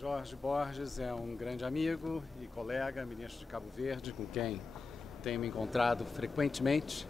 Jorge Borges é um grande amigo e colega, ministro de Cabo Verde, com quem tenho me encontrado frequentemente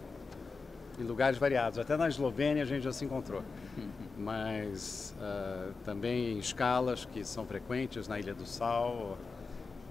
em lugares variados. Até na Eslovênia a gente já se encontrou, mas uh, também em escalas que são frequentes na Ilha do Sal,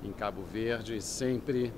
em Cabo Verde. Sempre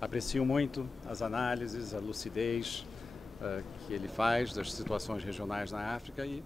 aprecio muito as análises, a lucidez uh, que ele faz das situações regionais na África e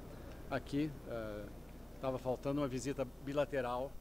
aqui estava faltando uma visita bilateral.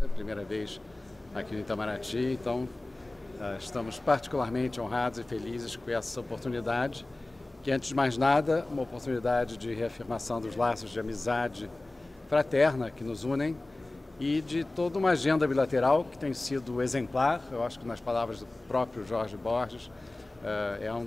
É a primeira vez aqui no Itamaraty, então uh, estamos particularmente honrados e felizes com essa oportunidade, que antes de mais nada, uma oportunidade de reafirmação dos laços de amizade fraterna que nos unem e de toda uma agenda bilateral que tem sido exemplar, eu acho que nas palavras do próprio Jorge Borges, é um,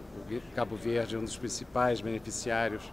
Cabo Verde um dos principais beneficiários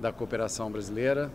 da cooperação brasileira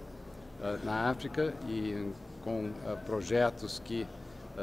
uh, na África e com uh, projetos que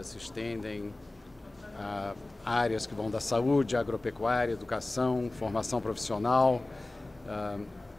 se estendem a áreas que vão da saúde, agropecuária, educação, formação profissional.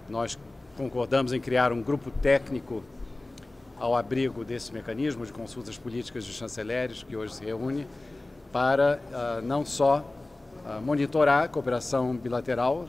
nós concordamos em criar um grupo técnico ao abrigo desse mecanismo de consultas políticas de chanceleres que hoje se reúne para uh, não só uh, monitorar a cooperação bilateral,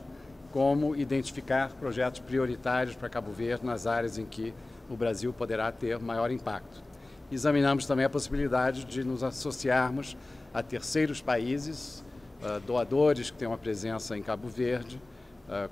como identificar projetos prioritários para Cabo Verde nas áreas em que o Brasil poderá ter maior impacto. Examinamos também a possibilidade de nos associarmos a terceiros países, uh, doadores que têm uma presença em Cabo Verde,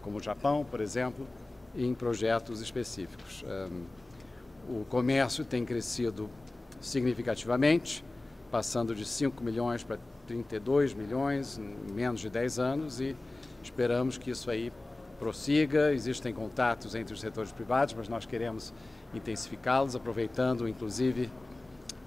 como o Japão, por exemplo, em projetos específicos. O comércio tem crescido significativamente, passando de 5 milhões para 32 milhões em menos de 10 anos e esperamos que isso aí prossiga. Existem contatos entre os setores privados, mas nós queremos intensificá-los, aproveitando inclusive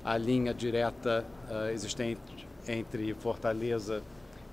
a linha direta uh, existente entre Fortaleza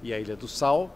e a Ilha do Sal.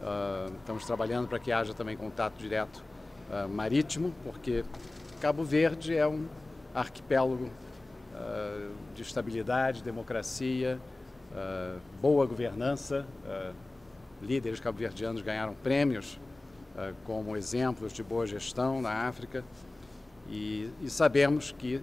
Uh, estamos trabalhando para que haja também contato direto uh, marítimo, porque Cabo Verde é um arquipélago de estabilidade, democracia, uh, boa governança. Uh, líderes cabo-verdianos ganharam prêmios como exemplos de boa gestão na África e, e sabemos que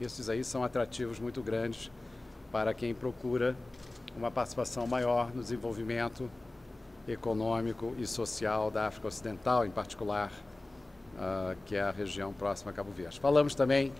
esses aí são atrativos muito grandes para quem procura uma participação maior no desenvolvimento econômico e social da África Ocidental, em particular uh, que é a região próxima a Cabo Verde. Falamos também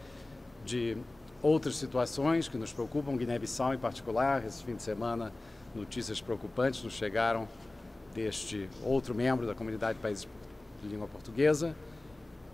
de outras situações que nos preocupam, Guiné-Bissau em particular. Esse fim de semana, notícias preocupantes nos chegaram deste outro membro da comunidade de países de língua portuguesa,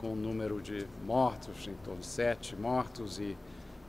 com um número de mortos, em torno de sete mortos e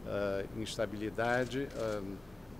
uh, instabilidade, uh,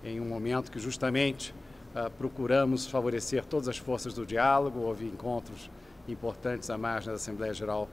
em um momento que justamente uh, procuramos favorecer todas as forças do diálogo. Houve encontros importantes à margem da Assembleia Geral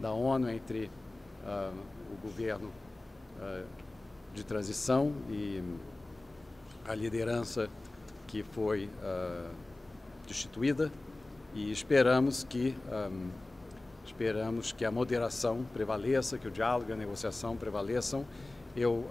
da ONU entre o governo de transição e a liderança que foi uh, destituída e esperamos que um, esperamos que a moderação prevaleça, que o diálogo e a negociação prevaleçam. Eu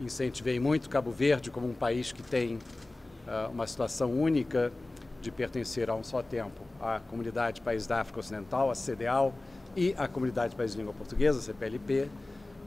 incentivei muito Cabo Verde como um país que tem uma situação única de pertencer a um só tempo à Comunidade de Países da África Ocidental, a CDAO, e a Comunidade de Países de Língua Portuguesa, CPLP,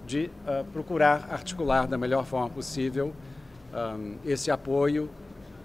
de uh, procurar articular da melhor forma possível um, esse apoio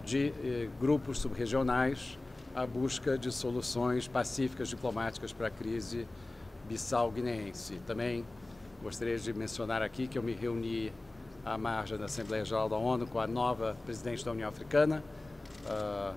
de eh, grupos subregionais à busca de soluções pacíficas diplomáticas para a crise bissau-guineense. Também gostaria de mencionar aqui que eu me reuni à margem da Assembleia Geral da ONU com a nova presidente da União Africana, uh,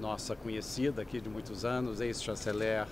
nossa conhecida aqui de muitos anos, ex-chanceler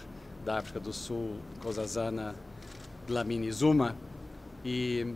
da África do Sul, Nkosazana Dlamini Zuma, e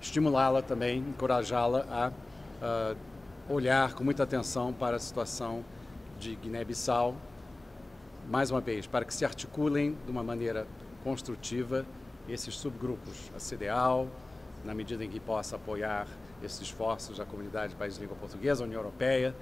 estimulá-la também, encorajá-la a, a olhar com muita atenção para a situação de Guiné-Bissau, mais uma vez, para que se articulem de uma maneira construtiva esses subgrupos, a CDAO, na medida em que possa apoiar esses esforços da comunidade de países de língua portuguesa, a União Europeia,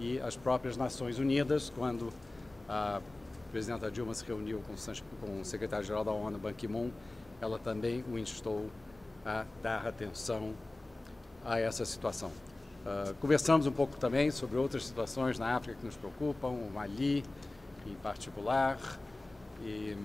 e as próprias Nações Unidas, quando a presidenta Dilma se reuniu com o secretário-geral da ONU, Ban Ki-moon, ela também o instou a dar atenção a essa situação. Uh, conversamos um pouco também sobre outras situações na África que nos preocupam, o Mali em particular, e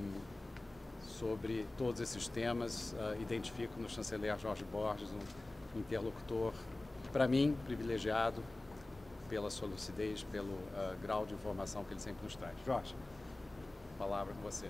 sobre todos esses temas. Uh, identifico no chanceler Jorge Borges um interlocutor, para mim, privilegiado pela sua lucidez, pelo uh, grau de informação que ele sempre nos traz. Jorge, palavra com você.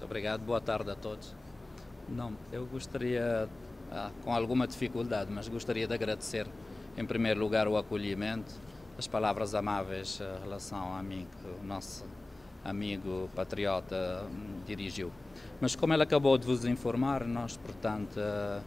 Muito obrigado, boa tarde a todos. Não, eu gostaria, ah, com alguma dificuldade, mas gostaria de agradecer, em primeiro lugar, o acolhimento, as palavras amáveis em relação a mim, que o nosso amigo patriota hum, dirigiu. Mas como ele acabou de vos informar, nós, portanto, ah,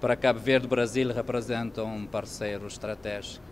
para Cabo Verde, Brasil representa um parceiro estratégico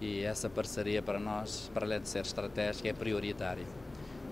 e essa parceria para nós, para além de ser estratégica, é prioritária.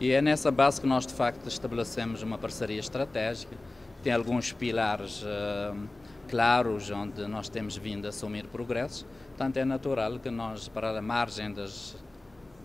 E é nessa base que nós, de facto, estabelecemos uma parceria estratégica. Tem alguns pilares uh, claros onde nós temos vindo a assumir progressos. Portanto, é natural que nós, para a margem das,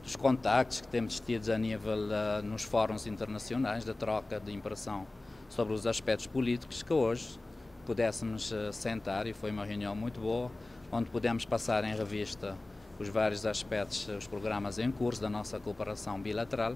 dos contactos que temos tido a nível uh, nos fóruns internacionais, da troca de impressão sobre os aspectos políticos, que hoje pudéssemos uh, sentar, e foi uma reunião muito boa, onde pudemos passar em revista os vários aspectos, os programas em curso da nossa cooperação bilateral,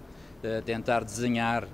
tentar desenhar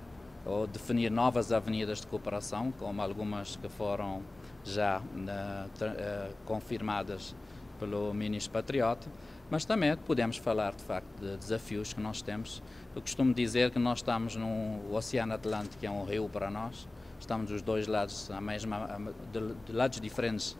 ou definir novas avenidas de cooperação, como algumas que foram já uh, confirmadas pelo Ministro Patriota, mas também podemos falar de facto de desafios que nós temos. Eu costumo dizer que nós estamos no Oceano Atlântico, que é um rio para nós, estamos dos dois lados, a mesma, de, de lados diferentes,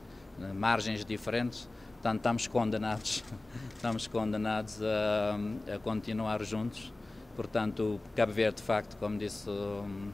margens diferentes, Portanto, estamos condenados, estamos condenados a, a, continuar juntos. Portanto, Cabo Verde, de facto, como disse um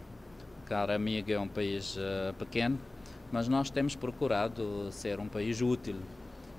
caro amigo, é um país uh, pequeno, mas nós temos procurado ser um país útil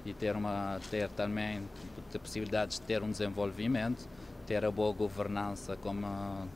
e ter, uma, ter também ter possibilidades de ter um desenvolvimento, ter a boa governança, como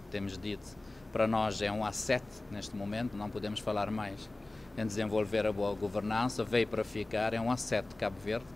temos dito. Para nós é um asset neste momento, não podemos falar mais em desenvolver a boa governança, veio para ficar, é um asset de Cabo Verde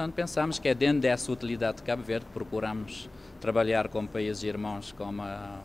Portanto, pensamos que é dentro dessa utilidade de Cabo Verde que procuramos trabalhar com países irmãos como, a,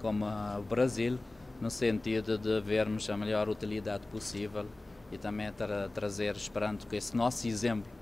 como o Brasil, no sentido de vermos a melhor utilidade possível e também tra trazer, esperando que esse nosso exemplo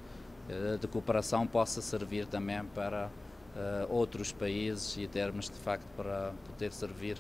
uh, de cooperação possa servir também para uh, outros países e termos, de facto, para poder servir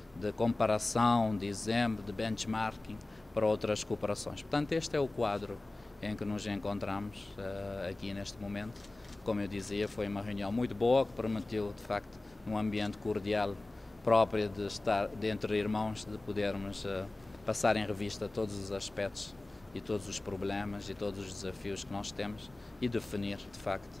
de comparação, de exemplo, de benchmarking para outras cooperações. Portanto, este é o quadro em que nos encontramos uh, aqui neste momento. Como eu dizia, foi uma reunião muito boa que permitiu, de facto, um ambiente cordial próprio de estar de entre irmãos, de podermos uh, passar em revista todos os aspectos e todos os problemas e todos os desafios que nós temos e definir, de facto,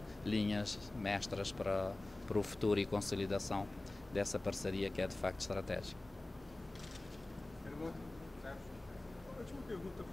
linhas mestras para, para o futuro e consolidação dessa parceria que é, de facto, estratégica. Pergunta? Última pergunta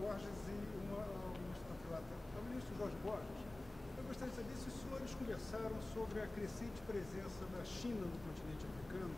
Borges e uma ao. Ao ministro Jorge Borges, eu gostaria de saber se os senhores conversaram sobre a crescente presença da China no continente africano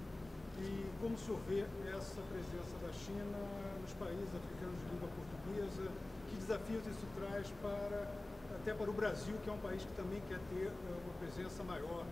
e como o senhor vê essa presença da China nos países africanos de língua portuguesa, que desafios isso traz para até para o Brasil, que é um país que também quer ter uh, uma presença maior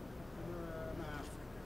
na, na África.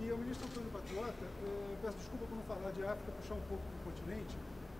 E ao ministro Antônio Patriota, uh, peço desculpa por não falar de África, puxar um pouco para o continente,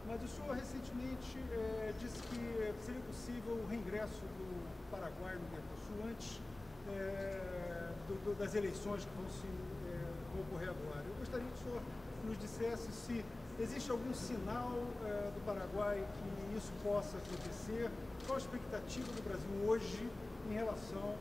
mas o senhor recentemente é, disse que seria possível o reingresso do Paraguai no Mercosul antes é, do, do, das eleições que vão, se, é, vão ocorrer agora. Eu gostaria que o senhor nos dissesse se existe algum sinal do Paraguai que isso possa acontecer, qual a expectativa do Brasil hoje em relação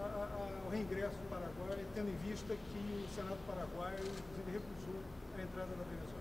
ao reingresso do Paraguai, tendo em vista que o Senado paraguaio, inclusive, recusou a entrada da Venezuela.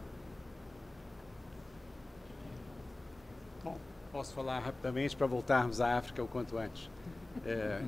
Bom, posso falar rapidamente para voltarmos à África o quanto antes. É,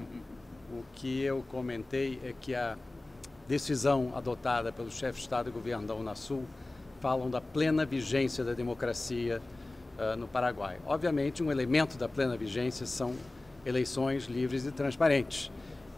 o que eu comentei é que a decisão adotada pelo chefe de Estado e governo da Unasul falam da plena vigência da democracia uh, no Paraguai. Obviamente, um elemento da plena vigência são eleições livres e transparentes.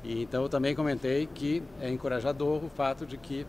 E, então, eu também comentei que é encorajador o fato de que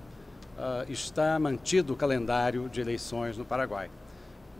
uh, está mantido o calendário de eleições no Paraguai.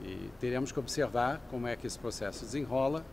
E teremos que observar como é que esse processo desenrola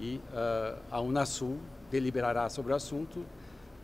e uh, a Unasul deliberará sobre o assunto,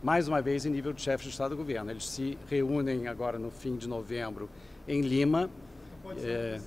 mais uma vez em nível de chefe de Estado e governo. Eles se reúnem agora no fim de novembro em Lima. Pode ser é...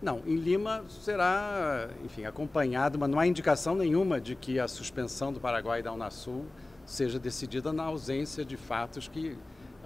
Não, em Lima será, enfim, acompanhado, mas não há indicação nenhuma de que a suspensão do Paraguai da Unasul seja decidida na ausência de fatos que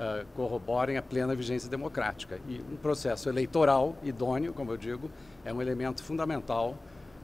uh, corroborem a plena vigência democrática. E um processo eleitoral idôneo, como eu digo, é um elemento fundamental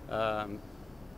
uh,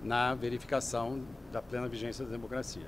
na verificação da plena vigência da democracia.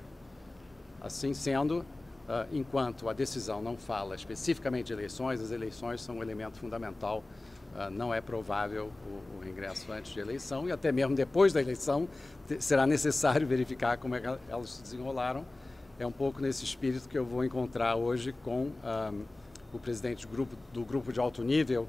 Assim sendo, uh, enquanto a decisão não fala especificamente de eleições, as eleições são um elemento fundamental. Uh, não é provável o, ingresso antes de eleição e até mesmo depois da eleição será necessário verificar como é elas se desenrolaram. É um pouco nesse espírito que eu vou encontrar hoje com o presidente do grupo, do grupo de alto nível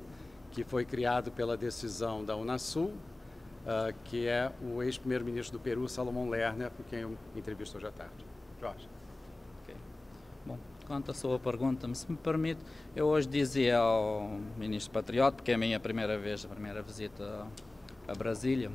que foi criado pela decisão da Unasul, uh, que é o ex-primeiro-ministro do Peru, Salomão Lerner, com quem eu entrevisto hoje à tarde. Jorge. Okay. Bom, quanto à sua pergunta, se me permite, eu hoje dizia ao ministro Patriota, porque é a minha primeira vez, a primeira visita a Brasília,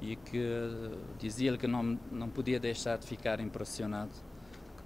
e que dizia-lhe que não, não podia deixar de ficar impressionado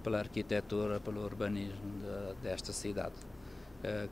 pela arquitetura, pelo urbanismo de, desta cidade. Uh,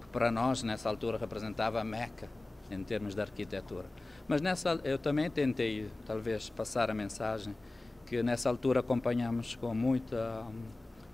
que para nós, nessa altura, representava a Meca em termos de arquitetura. Mas nessa, eu também tentei, talvez, passar a mensagem que nessa altura acompanhamos com muita,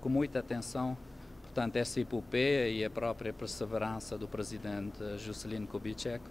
com muita atenção, portanto, essa epopeia e a própria perseverança do presidente Juscelino Kubitschek.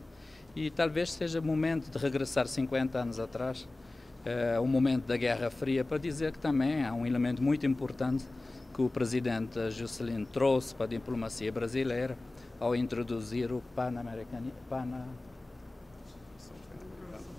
E talvez seja o momento de regressar 50 anos atrás, o momento da Guerra Fria, para dizer que também há um elemento muito importante que o presidente Juscelino trouxe para a diplomacia brasileira ao introduzir o pan-americanismo. Pan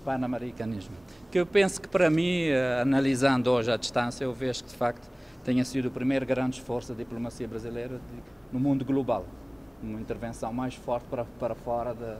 panamericanismo. Que eu penso que para mim, eh, analisando hoje à distância, eu vejo que de facto tenha sido o primeiro grande esforço da diplomacia brasileira no mundo global. Uma intervenção mais forte para, para fora da,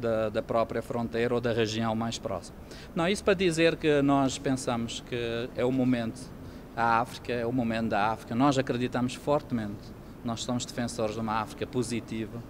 da, da, própria fronteira ou da região mais próxima. Não, isso para dizer que nós pensamos que é o momento, a África é o momento da África. Nós acreditamos fortemente, nós somos defensores de uma África positiva,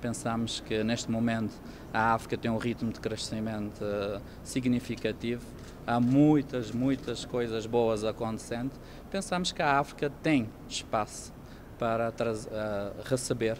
pensamos que neste momento a África tem um ritmo de crescimento uh, significativo, há muitas, muitas coisas boas acontecendo. Pensamos que a África tem espaço para uh, receber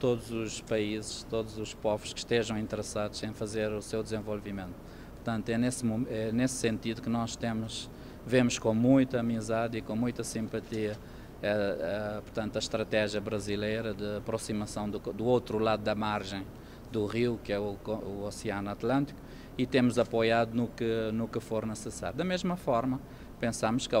todos os países, todos os povos que estejam interessados em fazer o seu desenvolvimento. Portanto, é nesse, é nesse sentido que nós temos, vemos com muita amizade e com muita simpatia é, é, portanto, a estratégia brasileira de aproximação do, do, outro lado da margem do rio, que é o, o, Oceano Atlântico, e temos apoiado no que, no que for necessário. Da mesma forma, pensamos que há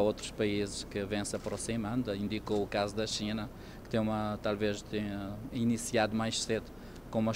outros países que vêm se aproximando, indicou o caso da China, tem uma, talvez tenha iniciado mais cedo com uma,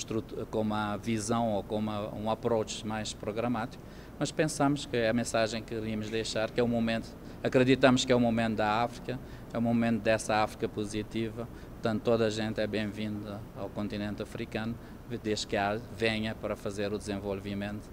com uma visão ou com uma, um approach mais programático, mas pensamos que é a mensagem que queríamos deixar, que é o momento, acreditamos que é o momento da África, é o momento dessa África positiva, portanto toda a gente é bem-vinda ao continente africano, desde que venha para fazer o desenvolvimento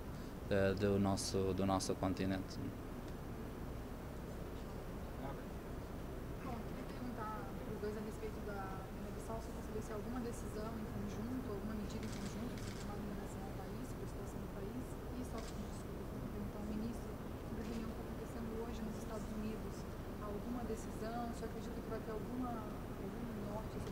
uh, do, nosso, do nosso continente.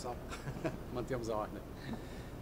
Guiné-Bissau. Mantemos a ordem.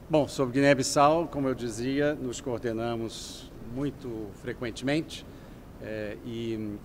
Bom, sobre Guiné-Bissau, como eu dizia, nos coordenamos muito frequentemente é, e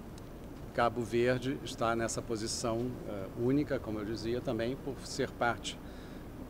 Cabo Verde está nessa posição uh, única, como eu dizia, também por ser parte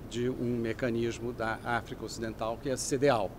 de um mecanismo da África Ocidental, que é CDAO.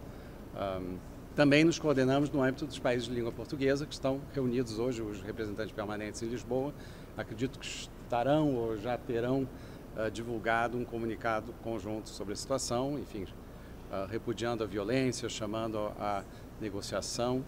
Um, também nos coordenamos no âmbito dos países de língua portuguesa, que estão reunidos hoje, os representantes permanentes em Lisboa. Acredito que estarão ou já terão uh, divulgado um comunicado conjunto sobre a situação, enfim, uh, repudiando a violência, chamando a negociação.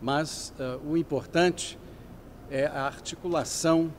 Mas o importante é a articulação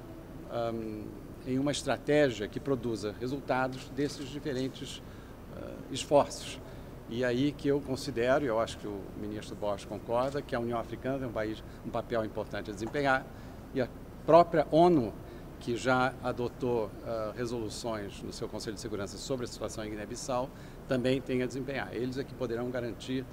em uma estratégia que produza resultados desses diferentes esforços. E aí que eu considero, e eu acho que o ministro Bosch concorda, que a União Africana tem um, país, um papel importante a desempenhar e a própria ONU que já adotou uh, resoluções no seu Conselho de Segurança sobre a situação em Guiné-Bissau, também tem a desempenhar. Eles é que poderão garantir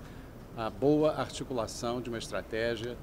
a boa articulação de uma estratégia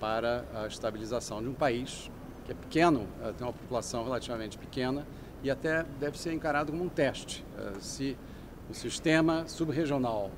para a estabilização de um país que é pequeno, uh, tem uma população relativamente pequena e até deve ser encarado como um teste. Uh, se o sistema subregional,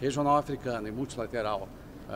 regional africano e multilateral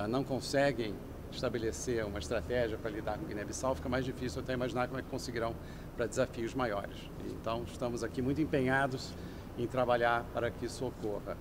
não conseguem estabelecer uma estratégia para lidar com Guiné-Bissau, fica mais difícil até imaginar como é que conseguirão para desafios maiores. Então, estamos aqui muito empenhados em trabalhar para que isso ocorra.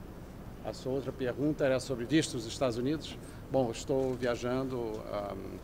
A sua outra pergunta era sobre vistos dos Estados Unidos. Bom, estou viajando um,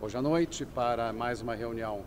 hoje à noite para mais uma reunião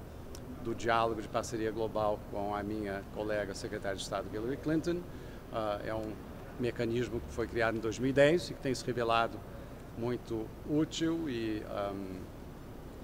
do diálogo de parceria global com a minha colega secretária de Estado Hillary Clinton. Uh, é um mecanismo que foi criado em 2010 e que tem se revelado muito útil e um,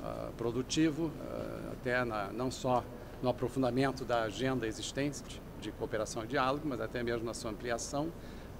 uh, produtivo, uh, até na, não só no aprofundamento da agenda existente de cooperação e diálogo, mas até mesmo na sua ampliação.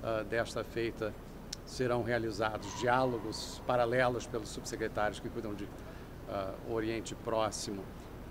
Uh, desta feita serão realizados diálogos paralelos pelos subsecretários que cuidam de Oriente Próximo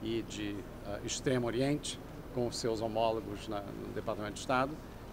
e de Extremo Oriente, com seus homólogos na, no Departamento de Estado,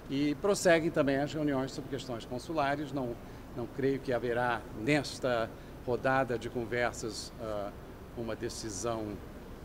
e prosseguem também as reuniões sobre questões consulares. Não, não creio que haverá nesta rodada de conversas uh, uma decisão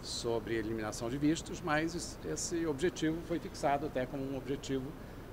sobre eliminação de vistos, mas esse objetivo foi fixado até como um objetivo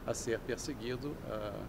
a ser perseguido, uh,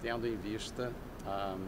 tendo em vista uh,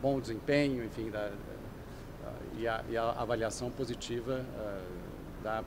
bom desempenho, enfim, da, e, a, e, a, avaliação positiva da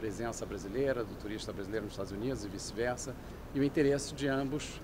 presença brasileira, do turista brasileiro nos Estados Unidos e vice-versa, e o interesse de ambos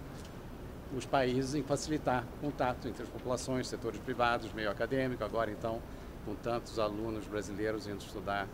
os países em facilitar contato entre as populações, setores privados, meio acadêmico, agora então com tantos alunos brasileiros indo estudar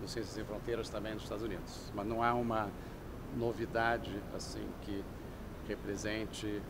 no Ciências Sem Fronteiras também nos Estados Unidos. Mas não há uma novidade assim que represente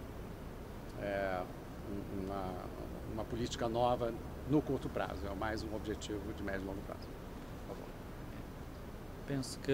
é, uma, uma política nova no curto prazo, é mais um objetivo de médio e longo prazo. Penso que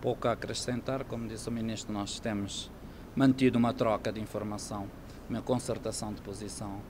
pouco a acrescentar, como disse o Ministro, nós temos mantido uma troca de informação, uma concertação de posição,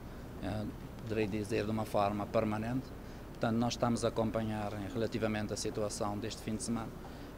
eh, poderei dizer de uma forma permanente. Portanto, nós estamos a acompanhar relativamente à situação deste fim de semana,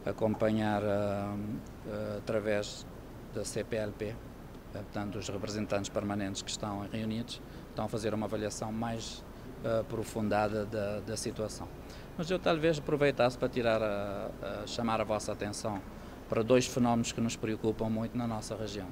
acompanhar uh, uh, através da CPLP, portanto, os representantes permanentes que estão reunidos, estão a fazer uma avaliação mais aprofundada da, da situação. Mas eu talvez aproveitasse para tirar a, a chamar a vossa atenção para dois fenómenos que nos preocupam muito na nossa região,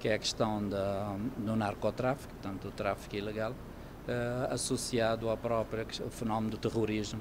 que é a questão da, do narcotráfico, portanto, do tráfico ilegal, uh, associado ao próprio fenómeno do terrorismo,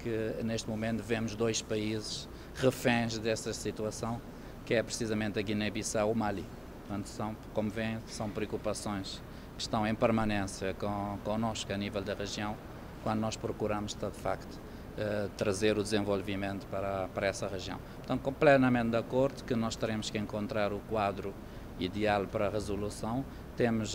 que neste momento vemos dois países reféns dessa situação, que é precisamente a Guiné-Bissau e o Mali. Portanto, são, como veem, são preocupações que estão em permanência com, connosco a nível da região, quando nós procuramos, de facto, uh, trazer o desenvolvimento para, para essa região. Então, plenamente de acordo que nós teremos que encontrar o quadro ideal para a resolução. Temos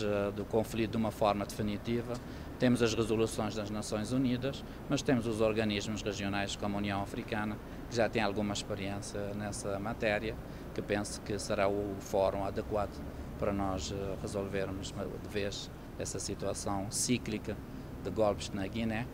uh, do conflito de uma forma definitiva, temos as resoluções das Nações Unidas, mas temos os organismos regionais como a União Africana, que já têm alguma experiência nessa matéria, que penso que será o fórum adequado para nós uh, resolvermos de vez essa situação cíclica de golpes na Guiné eh,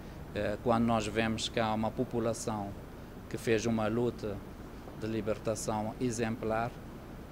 quando nós vemos que há uma população que fez uma luta de libertação exemplar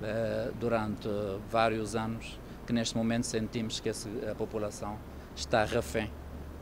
eh, durante vários anos, que neste momento sentimos que a população está refém,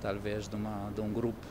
talvez, de, uma, de um grupo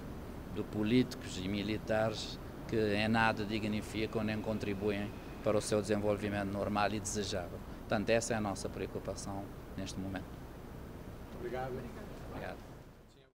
de políticos e militares que em nada dignificam nem contribuem para o seu desenvolvimento normal e desejável. Portanto, essa é a nossa preocupação neste momento. Obrigado. Obrigado.